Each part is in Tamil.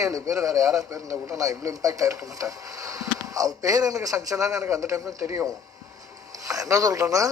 ஏழு பேர் வேற யாராவது பேர் இருந்தா கூட நான் இவ்வளவு இம்பாக்ட் ஆயிருக்க மாட்டேன். அவ பேர் எனக்கு சஞ்சனான்னு எனக்கு அந்த டைம்ல தெரியும். நான் என்ன சொல்றேன்னா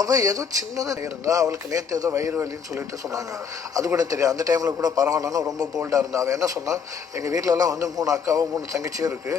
அவ ஏதோ சின்னதா இருந்தா அவளுக்கு நேத்து ஏதோ வயிறு வலின்னு சொல்லிட்டு சொன்னாங்க. அது கூட தெரியும் அந்த டைம்ல கூட பரவாயில்லன்னு ரொம்ப போல்டா இருந்தா. அவ என்ன சொன்னா எங்க வீட்ல எல்லாம் வந்து மூணு அக்காவும் மூணு தங்கச்சியும் இருக்கு.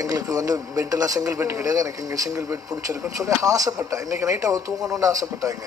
எங்களுக்கு வந்து பெட் எல்லாம் சிங்கிள் பெட் கிடையாது. எனக்கு இங்க சிங்கிள் பெட் பிடிச்சிருக்குன்னு சொல்லி ஆசைப்பட்டா. இன்னைக்கு நைட் அவ தூங்கணும்னு ஆசைப்பட்டாங்க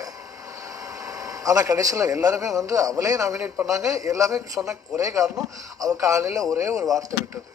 ஆனா கடைசியில எல்லாருமே வந்து அவளே நாமினேட் பண்ணாங்க. எல்லாமே சொன்ன ஒரே காரணம் அவ காலையில ஒரே ஒரு வார்த்தை விட்டது.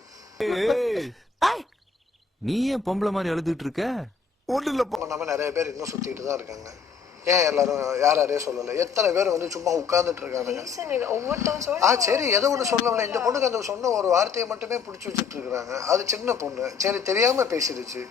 நீ ஏன் பொம்பளை மாதிரி அழுதுட்டு இருக்க? நம்ம நிறைய பேர் இன்னும் சுத்திட்டு தான் இருக்காங்க. ஏன் எல்லாரும் யார் யாரையும் சொல்லல? எத்தனை பேர் வந்து சும்மா உட்கார்ந்துட்டு இருக்காங்க ஆ சொல்லி சரி ஏதோ ஒண்ணு சொல்லல இந்த பொண்ணுக்கு அந்த சொன்ன ஒரு வார்த்தையை மட்டுமே பிடிச்சி வச்சுட்டு இருக்காங்க. அது சின்ன பொண்ணு. சரி தெரியாம பேசிடுச்சு.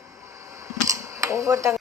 ஒவ்வொருத்தவங்க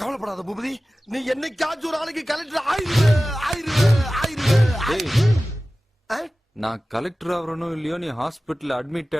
கவலைப்படாத பூபதி. நீ என்னைக்காச்சும் ஒரு ஆளுக்கு கலெக்டர் ஆயிரு ஆயிரு ஆயிரு நான் கலெக்டர் ஆவறனோ இல்லையோ? நீ ஹாஸ்பிட்டல் அட்மிட்